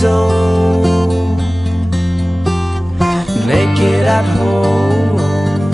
years old, naked at home,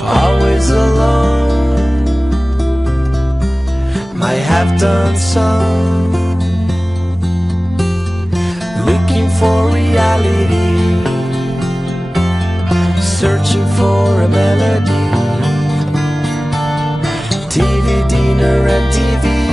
always alone. My half ton son, looking for reality, searching for a melody. TV dinner and TV.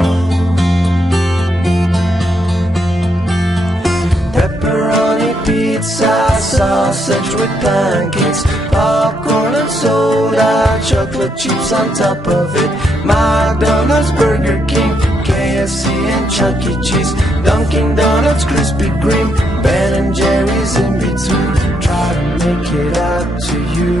Sausage with pancakes, popcorn and soda, chocolate chips on top of it. McDonald's, Burger King, KFC and Chuck E. Cheese, Dunkin' Donuts, Krispy Kreme, Ben and Jerry's in between. Try to make it up to you.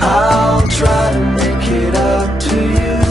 I'll try to make it up to you.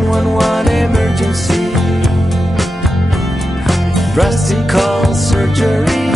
911 emergency, drastic call surgery.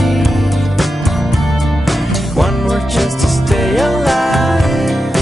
One more chance to stay alive.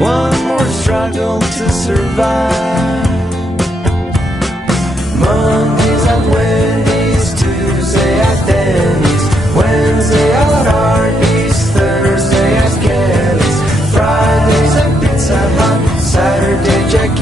One more struggle to survive. Mondays at Wendy's, Tuesday at Denny's, Wednesday at Arby's, Thursday at Kelly's, Fridays at Pizza Hut, Saturday Jack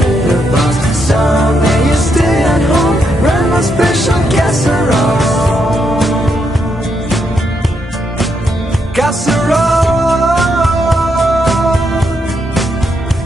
Casserole.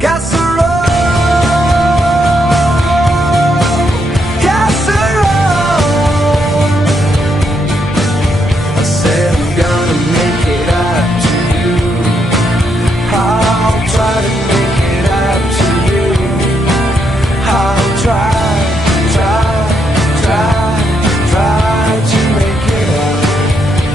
Casserole,